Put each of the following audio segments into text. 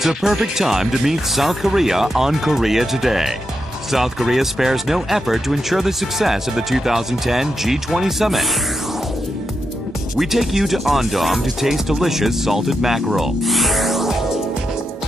It's a perfect time to meet South Korea on Korea Today. South Korea spares no effort to ensure the success of the 2010 G20 summit. We take you to Andong to taste delicious salted mackerel.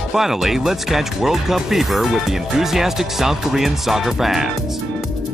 Finally, let's catch World Cup fever with the enthusiastic South Korean soccer fans.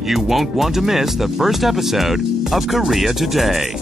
You won't want to miss the first episode of Korea Today.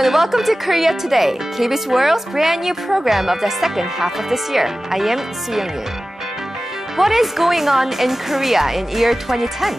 And welcome to Korea Today, KBS World's brand new program of the second half of this year. I am Soo Young-yun. What is going on in Korea in year 2010?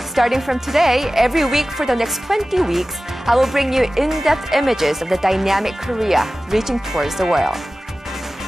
Starting from today, every week for the next 20 weeks, I will bring you in-depth images of the dynamic Korea reaching towards the world.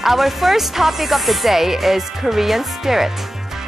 Our first topic of the day is Korean spirit.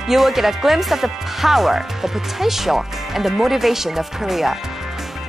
You will get a glimpse of the power, the potential, and the motivation of Korea.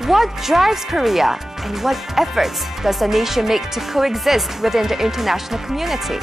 What drives Korea and what efforts does the nation make to coexist within the international community?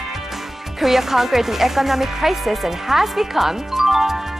Korea conquered the economic crisis and has become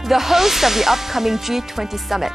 the host of the upcoming G20 summit.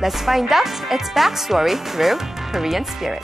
Let's find out its backstory through Korean spirit.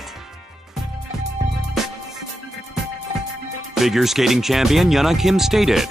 Figure skating champion Yuna Kim stated,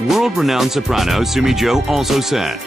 World renowned soprano Sumi Jo also said,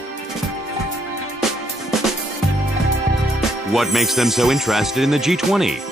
What makes them so interested in the G20?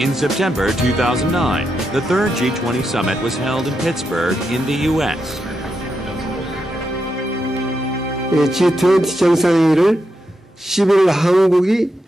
In September 2009, the third G20 summit was held in Pittsburgh in the U.S. G20 정상회의를 11월 한국이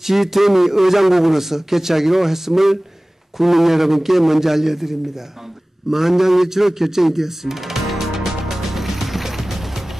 G20 의장국으로서 개최하기로 했음을 국민 여러분께 먼저 알려드립니다. 만장일치로 결정이 되었습니다.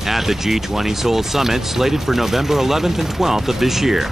At the G20 Seoul Summit slated for November 11th and 12th of this year,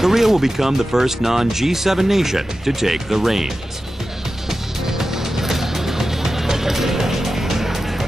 Korea will become the first non G7 nation to take the reins.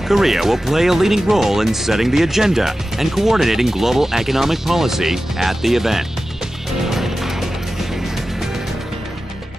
Korea will play a leading role in setting the agenda and coordinating global economic policy at the event.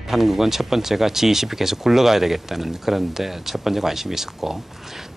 한국은 첫 번째가 G20이 계속 굴러가야 되겠다는 그런데 첫 번째 관심이 있었고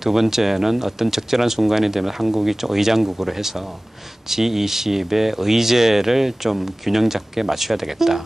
두 번째는 어떤 적절한 순간이 되면 한국이 좀 의장국으로 해서 G20의 의제를 좀 균형 잡게 맞춰야 되겠다.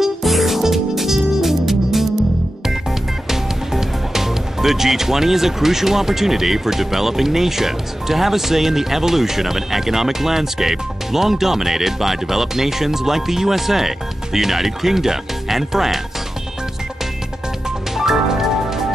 The G20 is a crucial opportunity for developing nations to have a say in the evolution of an economic landscape long dominated by developed nations like the USA, the United Kingdom, and France.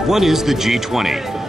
What is the G20?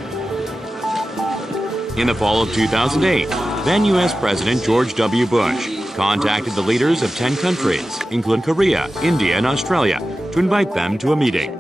In the fall of 2008, then U.S. President George W. Bush contacted the leaders of 10 countries, including Korea, India, and Australia, to invite them to a meeting.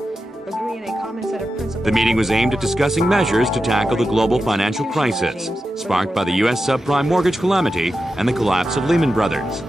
The meeting was aimed at discussing measures to tackle the global financial crisis, sparked by the U.S. subprime mortgage calamity and the collapse of Lehman Brothers.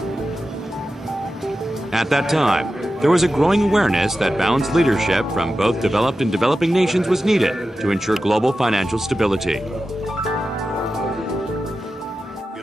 At that time, there was a growing awareness that balanced leadership from both developed and developing nations was needed to ensure global financial stability.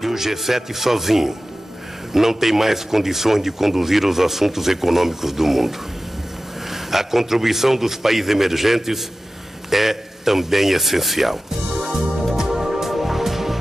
O G7 sozinho não tem mais condições de conduzir os assuntos econômicos do mundo. A contribuição dos países emergentes é também essencial.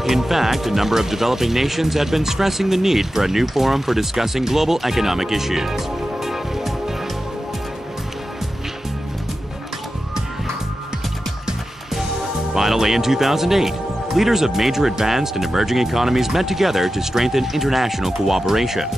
In fact, a number of developing nations had been stressing the need for a new forum for discussing global economic issues. Finally, in 2008, leaders of major advanced and emerging economies met together to strengthen international cooperation.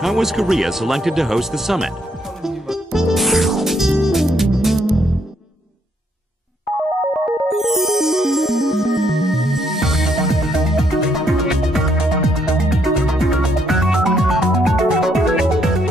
How was Korea selected to host the summit?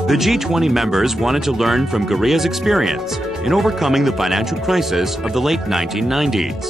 The G20 members wanted to learn from Korea's experience in overcoming the financial crisis of the late 1990s.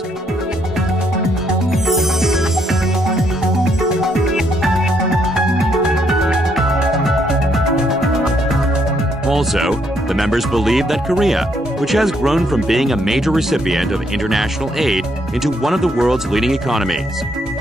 Also, the members believe that Korea, which has grown from being a major recipient of international aid into one of the world's leading economies,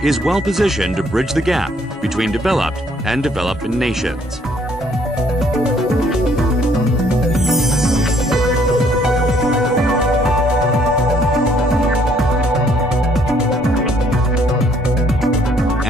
is well positioned to bridge the gap between developed and developing nations.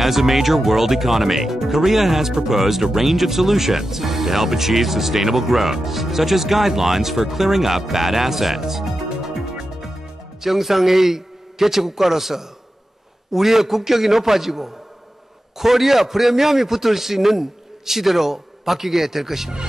As a major world economy, Korea has proposed a range of solutions to help achieve sustainable growth, such as guidelines for clearing up bad assets. 정상회의 개최국가로서 우리의 국격이 높아지고 코리아 프리미엄이 붙을 수 있는 시대로 바뀌게 될 것입니다.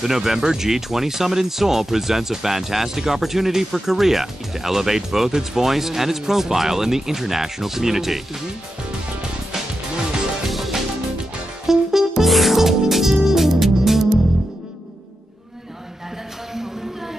The November G20 summit in Seoul presents a fantastic opportunity for Korea to elevate both its voice and its profile in the international community.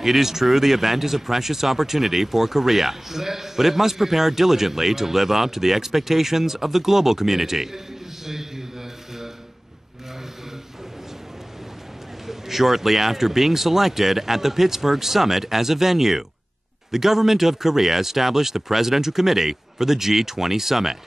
It is true the event is a precious opportunity for Korea, but it must prepare diligently to live up to the expectations of the global community. Shortly after being selected at the Pittsburgh summit as a venue, the government of Korea established the Presidential Committee for the G20 summit.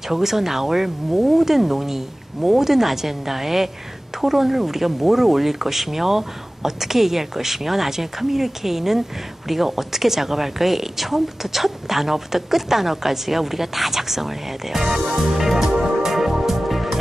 저기서 나올 모든 논의, 모든 아젠다에 토론을 우리가 뭐를 올릴 것이며 어떻게 얘기할 것이며 나중에 커뮤니케이는 우리가 어떻게 작업할까요? 처음부터 첫 단어부터 끝 단어까지가 우리가 다 작성을 해야 돼요.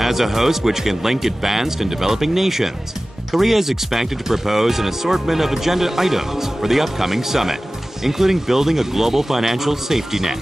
As a host which can link advanced and developing nations, Korea is expected to propose an assortment of agenda items for the upcoming summit, including building a global financial safety net.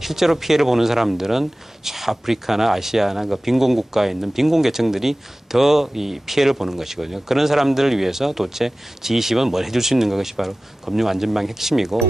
실제로 피해를 보는 사람들은 저 아프리카나 아시아나 그 빈곤 국가에 있는 빈곤 계층들이 더 이 피해를 보는 것이거든요. 그런 사람들을 위해서 도대체 G20은 뭘 해줄 수 있는 것이 바로 금융 안전망의 핵심이고.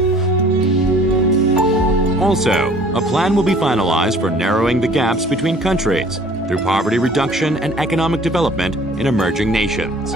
Also, a plan will be finalized for narrowing the gaps between countries through poverty reduction and economic development in emerging nations.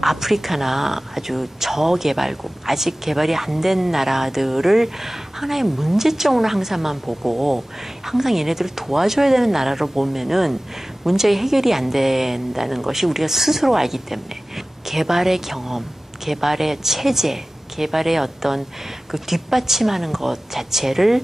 아프리카나 아주 저개발국, 아직 개발이 안 된 나라들을 하나의 문제점으로 항상만 보고 항상 얘네들을 도와줘야 되는 나라로 보면은 문제가 해결이 안 된다는 것이 우리가 스스로 알기 때문에 개발의 경험, 개발의 체제, 개발의 어떤 그 뒷받침하는 것 자체를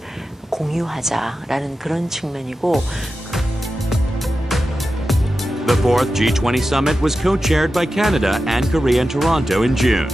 공유하자라는 그런 측면이고 The fourth G20 summit was co chaired by Canada and Korea in Toronto in June.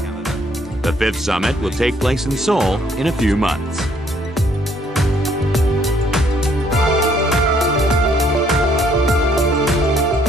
The fifth summit will take place in Seoul in a few months.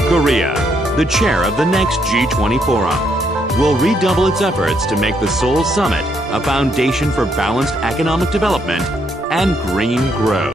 Korea, the chair of the next G20 forum, will redouble its efforts to make the Seoul summit a foundation for balanced economic development and green growth.